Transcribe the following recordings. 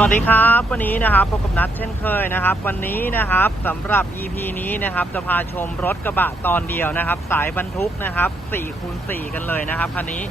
สวัสดีครับวันนี้นะครับพบกับนัดเช่นเคยนะครับ วันนี้นะครับสำหรับ EP นี้นะครับจะพาชมรถกระบะตอนเดียวนะครับ สายบรรทุกนะครับ4คูณ4กันเลยนะครับคันนี้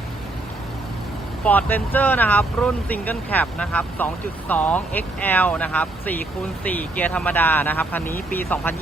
Ford Ranger นะครับ รุ่น Single Cab นะครับ 2.2 XL นะครับ4คูณ4เกียร์ธรรมดานะครับคันนี้ปี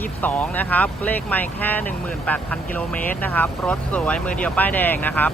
2022 นะครับ เลขไม่แค่ 18,000 กิโลเมตรนะครับ รถสวยมือเดียวป้ายแดงนะครับ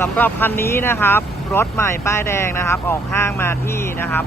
สำหรับคันนี้นะครับ รถใหม่ป้ายแดงนะครับ ออกห้างมาที่นะครับ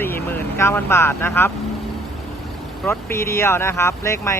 649,000 บาทนะครับ รถปีเดียวนะครับ เลขไม่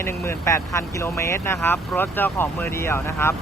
18,000 กิโลเมตรนะครับ รถเจ้าของมือเดียวนะครับ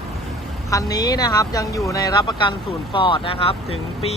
คันนี้นะครับยังอยู่ในรับประกันศูนย์ฟอร์ดนะครับ ถึงปี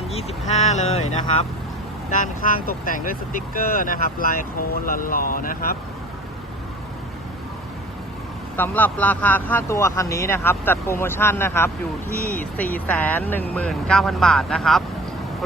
2025 เลยนะครับ ด้านข้างตกแต่งด้วยสติกเกอร์นะครับ ลายโคนหล่อๆนะครับ สำหรับราคาค่าตัวคันนี้นะครับ จัดโปรโมชั่นนะครับอยู่ที่ 419,000 บาทนะครับ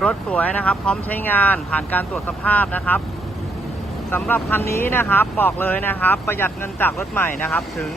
รถสวยนะครับ พร้อมใช้งานผ่านการตรวจสภาพนะครับสำหรับคันนี้นะครับบอกเลยนะครับ ประหยัดเงินจากรถใหม่นะครับถึง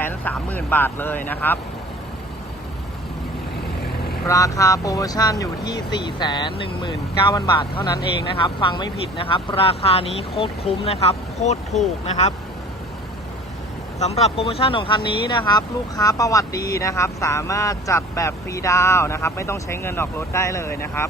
230,000 บาทเลยนะครับ ราคาโปรโมชั่นอยู่ที่ 419,000 บาทเท่านั้นเองนะครับ ฟังไม่ผิดนะครับ ราคานี้โคตรคุ้มนะครับ โคตรถูกนะครับ สำหรับโปรโมชั่นของคันนี้นะครับ ลูกค้าประวัติดีนะครับ สามารถจัดแบบฟรีดาวนะครับ ไม่ต้องใช้เงินออกรถได้เลยนะครับ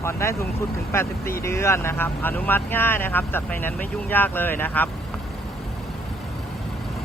ผ่อนได้สูงสุดถึง 84 เดือนนะครับ อนุมัติง่ายนะครับ จัดไฟแนนซ์ไม่ยุ่งยากเลยนะครับ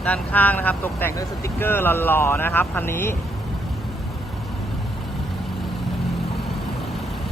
ด้านข้างนะครับ ตกแต่งด้วยสติกเกอร์หล่อๆนะครับคันนี้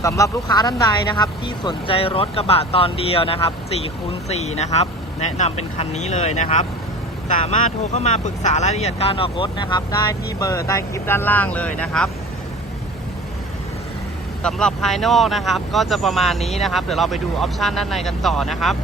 สำหรับลูกค้าท่านใดนะครับ ที่สนใจรถกระบะตอนเดียวนะครับ4คูณ4นะครับ แนะนำเป็นคันนี้เลยนะครับ สามารถโทรเข้ามาปรึกษารายละเอียดการออกรถนะครับ ได้ที่เบอร์ใต้คลิปด้านล่างเลยนะครับสำหรับภายนอกนะครับ ก็จะประมาณนี้นะครับ เดี๋ยวเราไปดูออปชันด้านในกันต่อนะครับ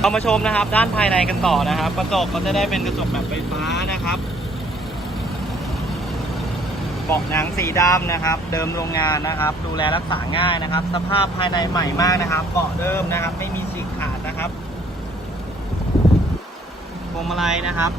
เรามาชมนะครับ ด้านภายในกันต่อนะครับกระจกก็จะได้เป็นกระจกแบบไฟฟ้านะครับเบาะหนังสีดำนะครับ เดิมโรงงานนะครับ ดูแลรักษาง่ายนะครับ สภาพภายในใหม่มากนะครับเบาะเดิมนะครับ ไม่มีฉีขาดนะครับ วงมาลัยนะครับ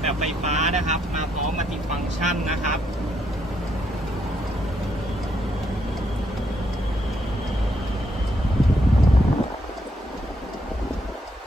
แบบไฟฟ้านะครับ มาพร้อมมัลติดฟังก์ชันนะครับ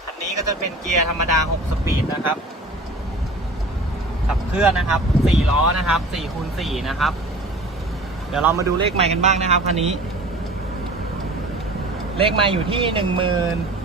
คันนี้ก็จะเป็นเกียร์ธรรมดา 6 สปีดนะครับ ขับเคลื่อนนะครับ 4 ล้อนะครับ4คูณ4นะครับ เดี๋ยวเรามาดูเลขใหม่กันบ้างนะครับคันนี้ เลขใหม่อยู่ที่ 10,000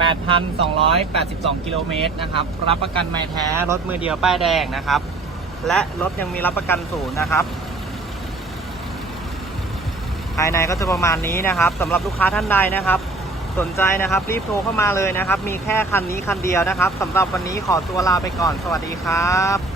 8,282 กิโลเมตรนะครับ รับประกันไม้แท้ รถมือเดียวป้ายแดงนะครับ และรถยังมีรับประกันศูนย์นะครับ ภายในก็จะประมาณนี้นะครับสำหรับลูกค้าท่านใดนะครับ สนใจนะครับรีบโทรเข้ามาเลยนะครับ มีแค่คันนี้คันเดียวนะครับสำหรับวันนี้ขอตัวลาไปก่อน สวัสดีครับ